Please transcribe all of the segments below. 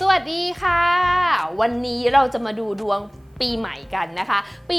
สวัสดีค่ะ วันนี้เราจะมาดูดวง ปีใหม่กันนะคะ ปี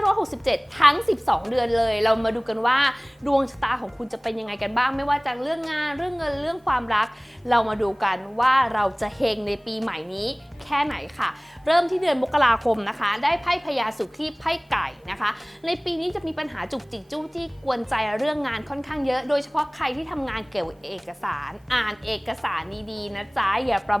2567 ทั้ง 12 เดือนเลย เรามาดูกันว่าดวงชะตาของคุณจะเป็นยังไงกันบ้าง ไม่ว่าจะเรื่องงานเรื่องเงินเรื่องความรัก เรามาดูกันว่าเราจะเฮงในปีใหม่นี้แค่ไหนค่ะ เริ่มที่เดือนมกราคมนะคะ ได้ไพ่พญาสุขที่ไพ่ไก่นะคะ ในปีนี้จะมีปัญหาจุกจิกจู้ที่กวนใจเรื่องงานค่อนข้างเยอะ โดยเฉพาะใครที่ทำงานเกี่ยวกับเอกสาร อ่านเอกสารดีๆนะจ๊ะอย่าประ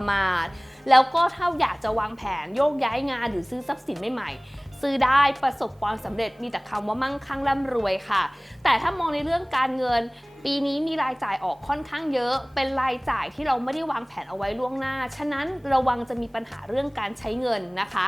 มาทแล้วก็ถ้าอยากจะวางแผนโยกย้ายงานหรือซื้อทรัพย์สินใหม่ๆ ซื้อได้ประสบความสำเร็จมีแต่คำว่ามั่งคั่งร่ำรวยค่ะ แต่ถ้ามองในเรื่องการเงิน ปีนี้มีรายจ่ายออกค่อนข้างเยอะ เป็นรายจ่ายที่เราไม่ได้วางแผนเอาไว้ล่วงหน้า ฉะนั้นระวังจะมีปัญหาเรื่องการใช้เงินนะคะ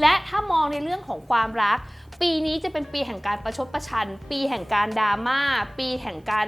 และถ้ามองในเรื่องของความรัก ปีนี้จะเป็นปีแห่งการประชดประชัน ปีแห่งการดราม่าปีแห่งการ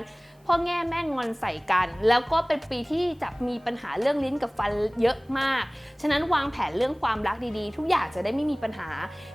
พ่อแง่แม่งอนใส่กัน แล้วก็เป็นปีที่จะมีปัญหาเรื่องลิ้นกับฟันเยอะมาก ฉะนั้นวางแผนเรื่องความรักดีๆ ทุกอย่างจะได้ไม่มีปัญหา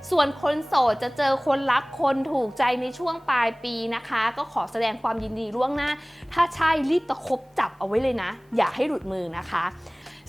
ส่วนคนโสดจะเจอคนรักคนถูกใจในช่วงปลายปีนะคะ ก็ขอแสดงความยินดีล่วงหน้า ถ้าใช่รีบตะคบจับเอาไว้เลยนะ อย่าให้หลุดมือนะคะ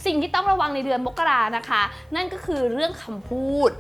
สิ่งที่ต้องระวังในเดือนมกรานะคะ นั่นก็คือเรื่องคำพูด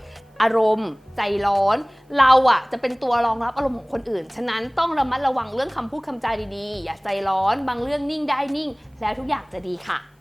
อารมณ์ ใจร้อน เราอะจะเป็นตัวรองรับอารมณ์ของคนอื่น ฉะนั้นต้องระมัดระวังเรื่องคำพูดคำจาดีๆ อย่าใจร้อน บางเรื่องนิ่งได้นิ่ง แล้วทุกอย่างจะดีค่ะ